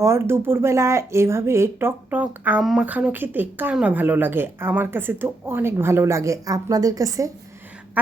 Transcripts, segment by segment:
আর দুপুরবেলা এভাবে টক টক আম মাখানো খেতে কার না ভালো লাগে? আমার কাছে তো অনেক ভালো লাগে। আপনাদের কাছে?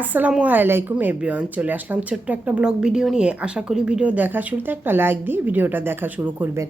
আসসালামু আলাইকুম, এভরিওয়ান। চলে আসলাম ছোট্ট একটা ব্লগ ভিডিও নিয়ে। আশা করি ভিডিও দেখা শুরুতে একটা লাইক দিয়ে ভিডিওটা দেখা শুরু করবেন।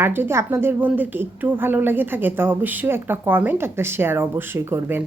আর যদি আপনাদের বোনদেরকে একটুও ভালো লাগে থাকে, তো অবশ্যই একটা কমেন্ট একটা শেয়ার অবশ্যই করবেন।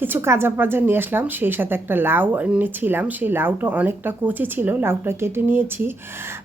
কিছু কাজা পাজা নিয়ে আসলাম, সেই সাথে একটা লাউ এনেছিলাম। সেই লাউটা অনেকটা কচি ছিল, লাউটা কেটে নিয়েছি।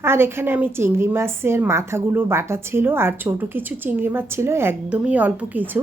আর এখানে আমি চিংড়ি মাছের মাথাগুলো বাটা ছিল, আর ছোট কিছু চিংড়ি মাছ ছিল, একদমই অল্প কিছু।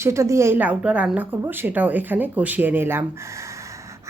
সেটা দিয়ে এই লাউটা রান্না করব, সেটাও এখানে কষিয়ে নিলাম।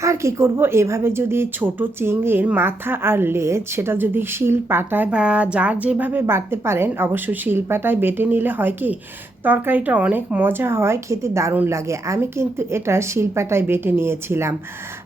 আর কি করব? এভাবে যদি ছোট চিংড়ির মাথা আর লেজ সেটা যদি শিল পাটায় বা যার যেভাবে বাটতে পারেন অবশ্য শিল পাটায় বেটে নিলে হয় কি, তরকারিটা অনেক মজা হয়, খেতে দারুণ লাগে। আমি কিন্তু এটা শিলপাটায় বেটে নিয়েছিলাম।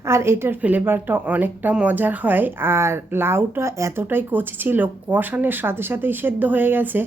আর এটার ফ্লেভারটা অনেকটা মজার হয়। আর লাউটা এতটাই কচি ছিল, কষানের সাথে সাথেই সেদ্ধ হয়ে গেছে।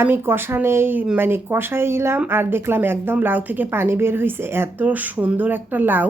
আমি কষানেই মানে কষাইলাম আর দেখলাম একদম লাউ থেকে পানি বের হয়েছে এত সুন্দর একটা লাউ।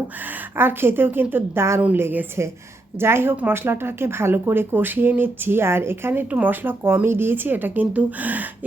আর খেতেও কিন্তু দারুণ লেগেছে। যাই হোক, মশলাটাকে ভালো করে কষিয়ে নিচ্ছি আর এখানে একটু মশলা কমই দিয়েছি। এটা কিন্তু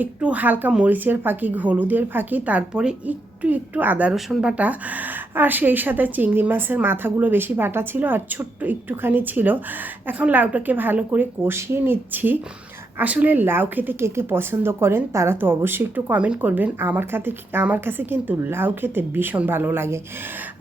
একটু হালকা মরিচের ফাঁকি, হলুদের ফাঁকি, তারপরে একটু একটু আদা, রসুন বাটা আর সেই সাথে চিংড়ি মাছের মাথাগুলো বেশি বাটা ছিল আর ছোট্ট একটুখানি ছিল। এখন লাউটাকে ভালো করে কষিয়ে নিচ্ছি। আসলে লাউ খেতে কে কে পছন্দ করেন, তারা তো অবশ্যই একটু কমেন্ট করবেন। আমার কাছে আমার কাছে কিন্তু লাউ খেতে ভীষণ ভালো লাগে।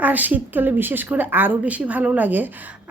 আর শীতকালে বিশেষ করে আরও বেশি ভালো লাগে।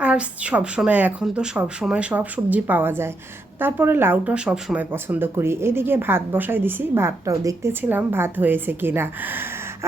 আর সব সময়, এখন তো সব সময় সব সবজি পাওয়া যায়। তারপরে লাউটা সব সময় পছন্দ করি। এদিকে ভাত বসাই দিছি, ভাতটাও দেখতেছিলাম ভাত হয়েছে কি না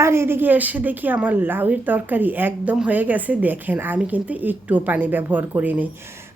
আর এদিকে এসে দেখি আমার লাউয়ের তরকারি একদম হয়ে গেছে। দেখেন, আমি কিন্তু একটুও পানি ব্যবহার করিনি।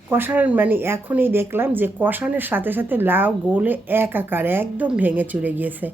কষান মানে এখনই দেখলাম যে কষানের সাথে সাথে লাউ গোলে এক আকার একদম ভেঙে চুরে গিয়েছে।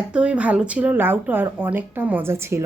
এতই ভালো ছিল লাউটা আর অনেকটা মজা ছিল।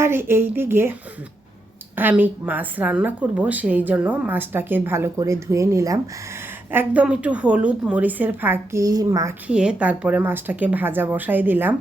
আর এই দিকে আমি মাছ রান্না করব, সেই জন্য মাছটাকে ভালো করে ধুয়ে নিলাম। একদম একটু হলুদ মরিচের ফাঁকি মাখিয়ে তারপরে মাছটাকে ভাজা বসাই দিলাম।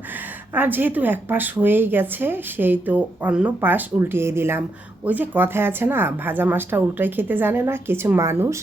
আর যেহেতু এক পাশ হয়েই গেছে, সেই তো অন্য পাশ উল্টিয়ে দিলাম। ওই যে কথায় আছে না, ভাজা মাছটা উল্টাই খেতে জানে না, কিছু মানুষ।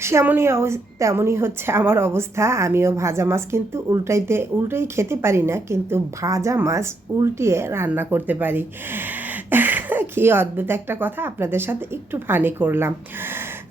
সেমনই তেমনই হচ্ছে আমার অবস্থা। আমিও ভাজা মাছ কিন্তু উল্টাইতে, উল্টাই খেতে পারি না, কিন্তু ভাজা মাছ উল্টিয়ে রান্না করতে পারি। কি অদ্ভুত একটা কথা, আপনাদের সাথে একটু ফানি করলাম।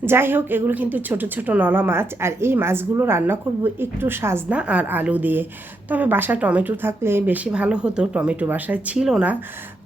যাই হোক, এগুলো কিন্তু ছোট ছোট নলা মাছ, আর এই মাছগুলো রান্না করব একটু সাজনা আর আলু দিয়ে। তবে বাসায় টমেটো থাকলে বেশি ভালো হতো, টমেটো বাসায় ছিল না।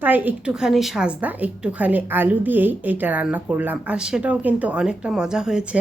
তাই একটুখানি সাজদা একটুখানি আলু দিয়েই এটা রান্না করলাম। আর সেটাও কিন্তু অনেকটা মজা হয়েছে।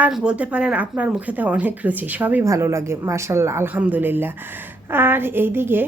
আর বলতে পারেন আপনার মুখেতে অনেক রুচি, সবই ভালো লাগে মার্শাল্লাহ আলহামদুলিল্লাহ। আর এইদিকে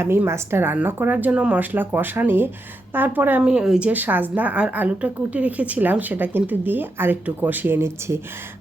আমি মাছটা রান্না করার জন্য মশলা কষা নিয়ে তারপরে আমি ওই যে সাজনা আর আলুটা কুটে রেখেছিলাম, সেটা কিন্তু দিয়ে আরেকটু কষিয়ে নিচ্ছি।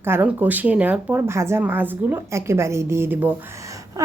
কারণ কষিয়ে নেওয়ার পর ভাজা মাছগুলো একেবারেই দিয়ে দেব।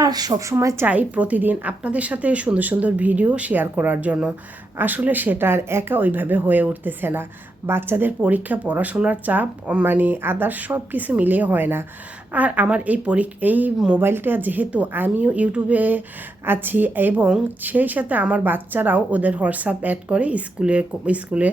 আর সবসময় চাই প্রতিদিন আপনাদের সাথে সুন্দর সুন্দর ভিডিও শেয়ার করার জন্য। আসলে সেটা আর একা ওইভাবে হয়ে উঠতেছে না। বাচ্চাদের পরীক্ষা, পড়াশোনার চাপ মানে আদার সব কিছু মিলিয়ে হয় না। আর আমার এই পরীক্ষা এই মোবাইলটা যেহেতু আমিও ইউটিউবে আছি এবং সেই সাথে আমার বাচ্চারাও ওদের হোয়াটসঅ্যাপ অ্যাড করে স্কুলে স্কুলে।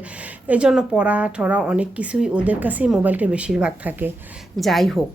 এই জন্য পড়া, টড়া অনেক কিছুই ওদের কাছেই মোবাইলটা বেশিরভাগ থাকে। যাই হোক,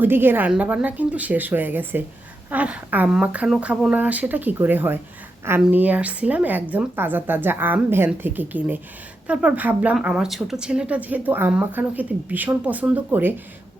ওইদিকে রান্নাবান্না কিন্তু শেষ হয়ে গেছে। আর আম মাখানো খাব না, সেটা কি করে হয়? আম নিয়ে আসছিলাম একদম তাজা তাজা আম ভ্যান থেকে কিনে। তারপর ভাবলাম আমার ছোট ছেলেটা যেহেতু আম মাখানো খেতে ভীষণ পছন্দ করে,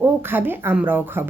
ও খাবে, আমরাও খাব।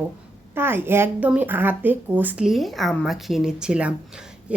তাই একদমই হাতে কষলিয়ে আম মাখিয়ে নিচ্ছিলাম।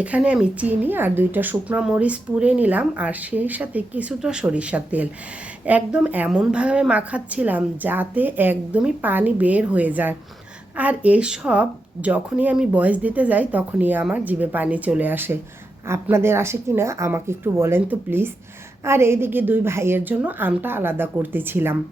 এখানে আমি চিনি আর দুইটা শুকনো মরিচ পুড়ে নিলাম আর সেই সাথে কিছুটা সরিষার তেল। একদম এমনভাবে মাখাচ্ছিলাম যাতে একদমই পানি বের হয়ে যায়। আর এইসব যখনই আমি বয়স দিতে যাই, তখনই আমার জিভে পানি চলে আসে। আপনাদের আসে কি না আমাকে একটু বলেন তো প্লিজ। আর এইদিকে দুই ভাইয়ের জন্য আমটা আলাদা করতেছিলাম।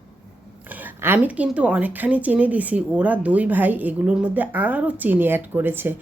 আমি কিন্তু অনেকখানি চিনি দিছি, ওরা দুই ভাই এগুলোর মধ্যে আরও চিনি অ্যাড করেছে।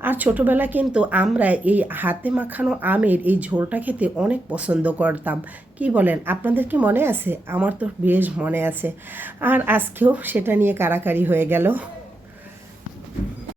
আর ছোটোবেলা কিন্তু আমরা এই হাতে মাখানো আমের এই ঝোলটা খেতে অনেক পছন্দ করতাম। কি বলেন, আপনাদের কি মনে আছে? আমার তো বেশ মনে আছে। আর আজকেও সেটা নিয়ে কারাকারি হয়ে গেল।